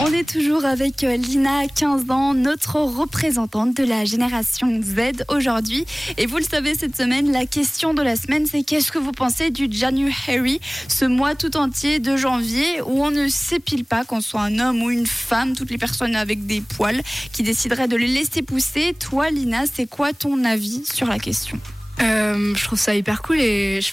On est toujours avec euh, Lina, 15 ans, notre représentante de la génération Z aujourd'hui. Et vous le savez, cette semaine, la question de la semaine, c'est qu'est-ce que vous pensez du January, ce mois tout entier de janvier où on ne s'épile pas, qu'on soit un homme ou une femme, toutes les personnes avec des poils qui décideraient de les laisser pousser. Toi, Lina, c'est quoi ton avis sur la question? Euh, je trouve ça hyper cool et je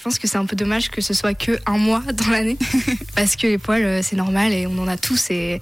pense que c'est un peu dommage que ce soit que un mois dans l'année parce que les poils euh, c'est normal et on en a tous et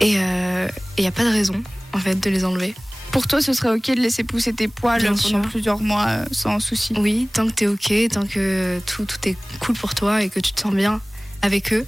et il n'y a pas de raison en fait de les enlever. Pour toi, ce serait ok de laisser pousser tes poils Bien pendant sûr. plusieurs mois euh, sans souci. Oui, tant que t'es ok, tant que tout, tout est cool pour toi et que tu te sens bien avec eux,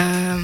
euh,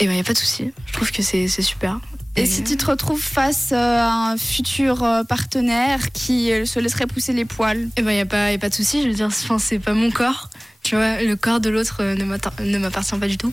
et ben il y a pas de souci. Je trouve que c'est super. Et si tu te retrouves face euh, à un futur euh, partenaire qui euh, se laisserait pousser les poils? Et ben il y a pas y a pas de souci. Je veux dire, c'est pas mon corps. Tu vois, le corps de l'autre ne m'appartient pas du tout.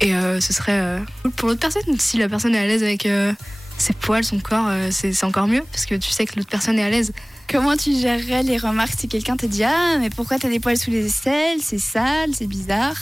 Et euh, ce serait euh, cool pour l'autre personne. Si la personne est à l'aise avec euh, ses poils, son corps, c'est c'est encore mieux parce que tu sais que l'autre personne est à l'aise. Comment tu gérerais les remarques si quelqu'un te dit Ah, mais pourquoi t'as des poils sous les aisselles? C'est sale, c'est bizarre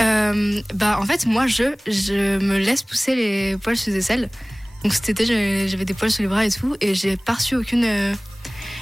Euh, bah en fait moi je je me laisse pousser les poils sous les aisselles. Donc cet été j'avais des poils sous les bras et tout et j'ai pas reçu aucune euh,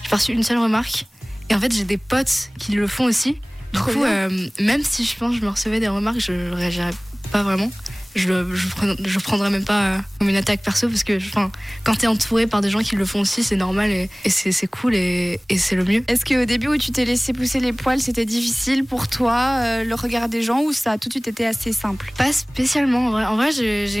j'ai pas reçu une seule remarque. Et en fait j'ai des potes qui le font aussi. Du Trop coup euh, même si je pense que je me recevais des remarques je réagirais pas vraiment. Je je, je prendrais même pas euh, comme une attaque perso parce que enfin quand t'es entouré par des gens qui le font aussi c'est normal et, et c'est c'est cool et, et c'est le mieux. Est-ce qu'au début où tu t'es laissé pousser les poils, c'était difficile pour toi, euh, le regard des gens, ou ça a tout de suite été assez simple? Pas spécialement en vrai. En vrai, j'ai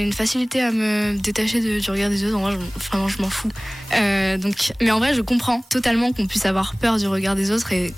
une facilité à me détacher de- du regard des autres. En vrai, je- vraiment, je m'en fous. Euh, donc, mais en vrai, je comprends totalement qu'on puisse avoir peur du regard des autres et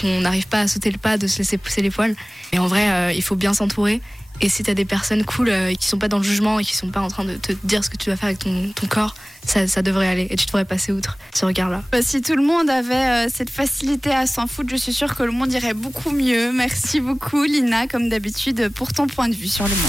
qu'on n'arrive pas à sauter le pas de se laisser pousser les poils. Et en vrai, euh, il faut bien s'entourer. Et si t'as des personnes cool euh, qui sont pas dans le jugement et qui sont pas en train de te dire ce que tu dois faire avec ton, corps, ça, ça devrait aller et tu devrais passer outre ce regard-là. Bah, Si tout le monde avait euh, cette facilité à s'en foutre, je suis sûre que le monde irait beaucoup mieux. Merci beaucoup, Lina, comme d'habitude, pour ton point de vue sur le monde.